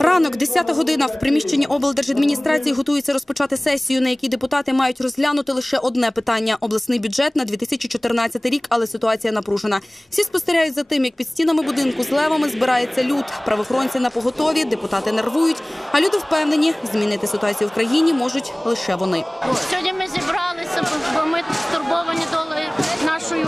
Ранок, 10 година. В приміщенні облдержадміністрації готується розпочати сесію, на якій депутати мають розглянути лише одне питання – обласний бюджет на 2014 рік, але ситуація напружена. Всі спостерігають за тим, як під стінами будинку з левами збирається люд. Правоохоронці на поготові, депутати нервують, а люди впевнені, змінити ситуацію в країні можуть лише вони. Сьогодні ми зібралися, бо ми стурбовані долею нашої е,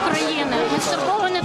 України. Ми стурбовані,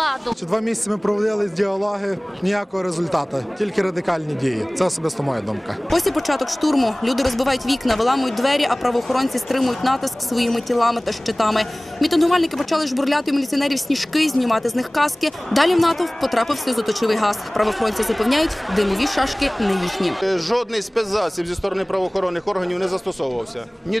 Ці Два місяці ми проводили діалоги, ніякого результату, тільки радикальні дії. Це особисто моя думка. Ось і початок штурму. Люди розбивають вікна, виламують двері, а правоохоронці стримують натиск своїми тілами та щитами. Мітингувальники почали жбурляти у міліціонерів сніжки, знімати з них каски. Далі в натовп потрапив сльозоточивий газ. Правоохоронці запевняють, димові шашки не їхні. Е, Жодний спецзасіб зі сторони правоохоронних органів не застосовувався. Ні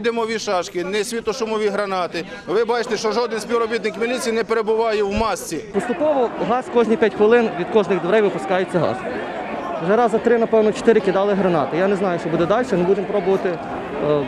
димові шашки, ні світошумові гранати. Ви бачите, що жоден співробітник міліції не перебуває в масці. Поступово газ кожні 5 хвилин від кожних дверей випускається газ. Вже раз за три, напевно, чотири кидали гранати. Я не знаю, що буде далі. Ми будемо пробувати е,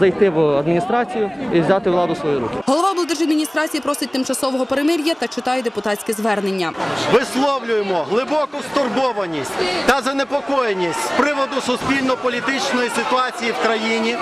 зайти в адміністрацію і взяти владу в свої руки. Голова облдержадміністрації просить тимчасового перемир'я та читає депутатське звернення. Висловлюємо глибоку стурбованість та занепокоєність з приводу суспільно-політичної ситуації в країні,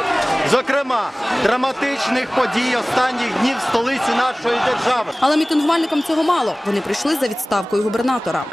зокрема драматичних подій останніх днів в столиці нашої держави. Але мітингувальникам цього мало. Вони прийшли за відставкою губернатора.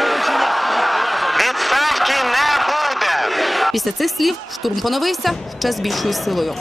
Відставки не буде. Після цих слів штурм поновився ще з більшою силою.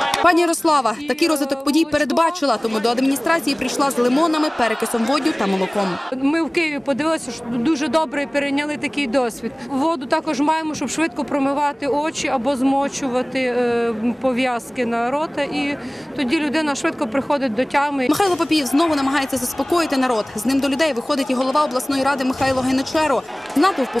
Пані Ярослава такий розвиток подій передбачила, тому до адміністрації прийшла з лимонами, перекисом водю та молоком. Ми в Києві подивилися, що дуже добре перейняли такий досвід. Воду також маємо, щоб швидко промивати очі або змочувати е, пов'язки на рота, і тоді людина швидко приходить до тями. Михайло Попіїв знову намагається заспокоїти народ. З ним до людей виходить і голова обласної ради Михайло Гайничеро. З натовпу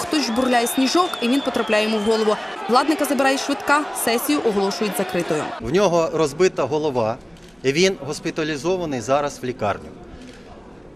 хтось жбурляє сніжок, і він потрапляє йому в голову. Владника забирає швидка, сесію оголошують закритою. В нього розбита голова, і він госпіталізований зараз в лікарню.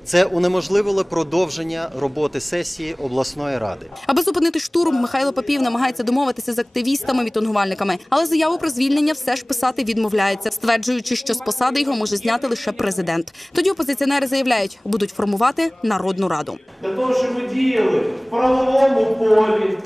Це унеможливило продовження роботи сесії обласної ради. Аби зупинити штурм, Михайло Попів намагається домовитися з активістами, мітингувальниками, але заяву про звільнення все ж писати відмовляється, стверджуючи, що з посади його може зняти лише президент. Тоді опозиціонери заявляють, будуть формувати народну раду. для того, щоб ми діяли в правовому полі,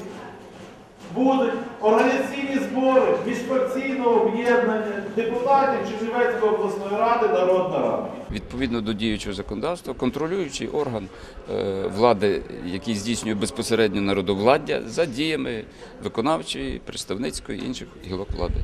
будуть організаційні збори міжфракційного об'єднання депутатів Чернівецької обласної ради Народна Рада. Відповідно до діючого законодавства, контролюючий орган е, влади, який здійснює безпосередньо народовладдя за діями виконавчої, представницької інших гілок влади.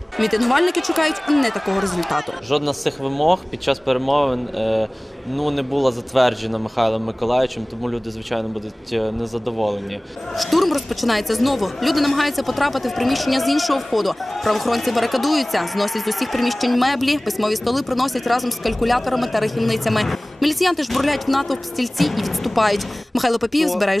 Мітингувальники чекають не такого результату. Жодна з цих вимог під час перемовин е, ну, не була затверджена Михайлом Миколаївичем, тому люди, звичайно, будуть е, незадоволені. Штурм розпочинається знову. Люди намагаються потрапити в приміщення з іншого входу. Правоохоронці барикадуються, зносять з усіх приміщень меблі, письмові столи приносять разом з калькуляторами та рахівницями. Міліціянти ж бурлять в натовп стільці і відступають. Михайло Папієв збирає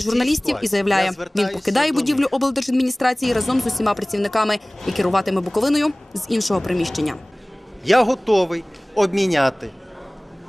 журналістів і заявляє, він покидає будівлю облдержадміністрації разом з усіма працівниками і керуватиме Буковиною з іншого приміщення. Я готовий обміняти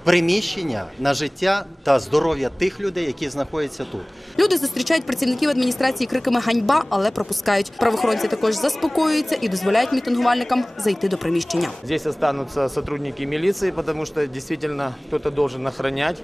приміщення на життя та здоров'я тих людей, які знаходяться тут. Люди зустрічають працівників адміністрації криками ганьба, але пропускають. Правоохоронці також заспокоюються і дозволяють мітингувальникам зайти до приміщення. Тут залишаться сотрудники міліції, тому що дійсно хтось має охороняти. охранять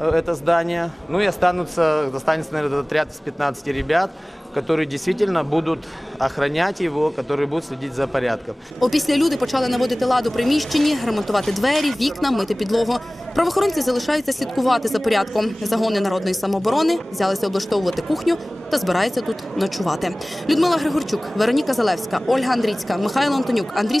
это здание. Ну и останутся, останется, наверное, отряд из 15 ребят, которые действительно будут охранять его, которые будут следить за порядком. Опісля люди почали наводити лад у приміщенні, ремонтувати двері, вікна, мити підлогу. Правоохоронці залишаються слідкувати за порядком. Загони народної самооборони взялися облаштовувати кухню та збираються тут ночувати. Людмила Григорчук, Вероніка Залевська, Ольга Андрійська, Михайло Антонюк, Андрій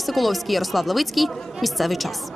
Соколовський, Ярослав Лавицький. Місцевий час.